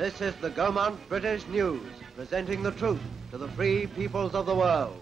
This is the Gaumont British News, presenting the truth to the free peoples of the world.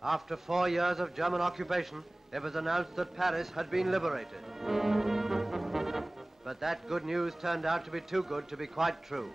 After four years of German occupation, it was announced that Paris had been liberated. But that good news turned out to be too good to be quite true.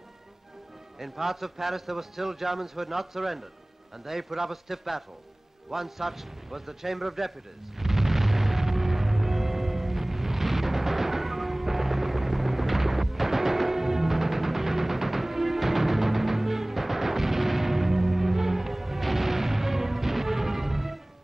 In parts of Paris, there were still Germans who had not surrendered, and they put up a stiff battle. One such was the Chamber of Deputies.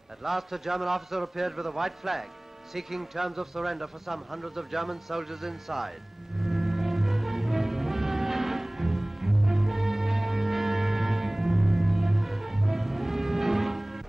At last, a German officer appeared with a white flag, seeking terms of surrender for some hundreds of German soldiers inside.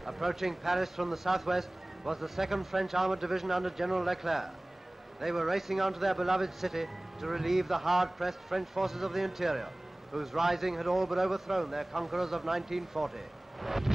Approaching Paris from the southwest was the 2nd French Armored Division under General Leclerc. They were racing on to their beloved city to relieve the hard-pressed French forces of the interior, whose rising had all but overthrown their conquerors of 1940.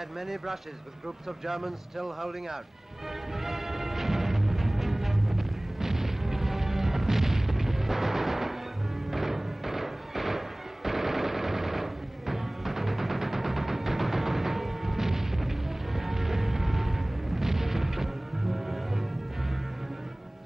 Had many brushes with groups of Germans still holding out.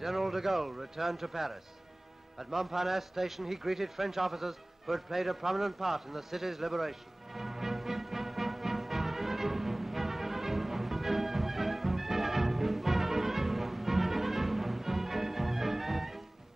General de Gaulle returned to Paris. At Montparnasse station, he greeted French officers who had played a prominent part in the city's liberation.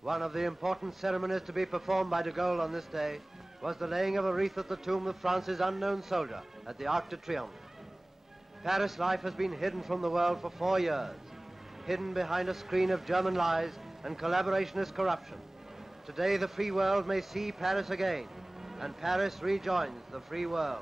One of the important ceremonies to be performed by de Gaulle on this day was the laying of a wreath at the tomb of France's unknown soldier at the Arc de Triomphe. Paris life has been hidden from the world for four years, hidden behind a screen of German lies and collaborationist corruption. Today the free world may see Paris again, and Paris rejoins the free world.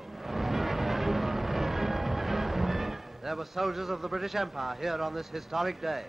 There were soldiers of the British Empire here on this historic day.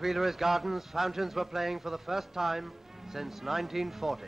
Tuileries Gardens, fountains were playing for the first time since 1940.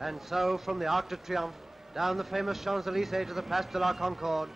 And so, from the Arc de Triomphe, down the famous Champs-Élysées to the Place de la Concorde,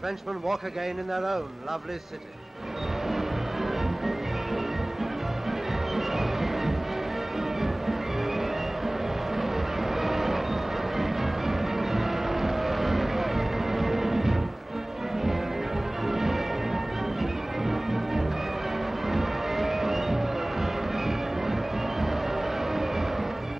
Frenchmen walk again in their own lovely city.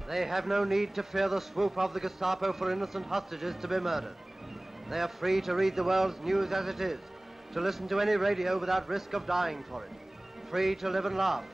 They have no need to fear the swoop of the Gestapo for innocent hostages to be murdered. They are free to read the world's news as it is, to listen to any radio without risk of dying for it, free to live and laugh.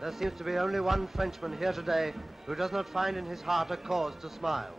There seems to be only one Frenchman here today who does not find in his heart a cause to smile.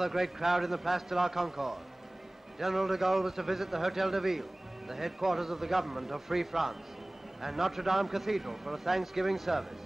Another great crowd in the Place de la Concorde. General de Gaulle was to visit the Hotel de Ville, the headquarters of the government of Free France, and Notre Dame Cathedral for a Thanksgiving service.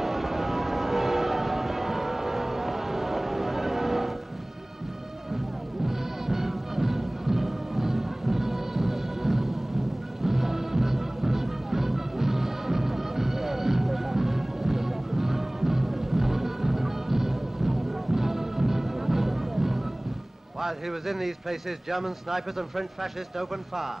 He was in these places, German snipers and French fascists opened fire.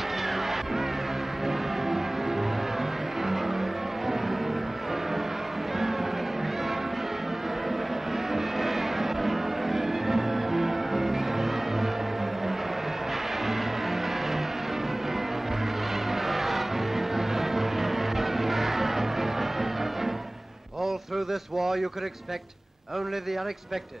Through this war you could expect only the unexpected.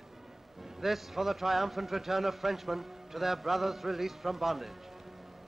This for the triumphant return of Frenchmen to their brothers released from bondage.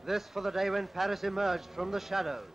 This for the day when Paris emerged from the shadows.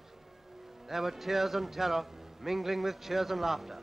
There were tears and terror mingling with cheers and laughter.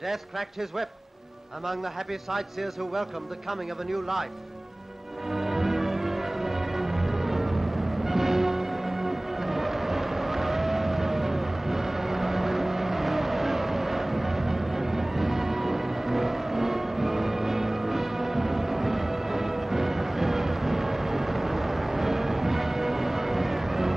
Death cracked his whip among the happy sightseers who welcomed the coming of a new life.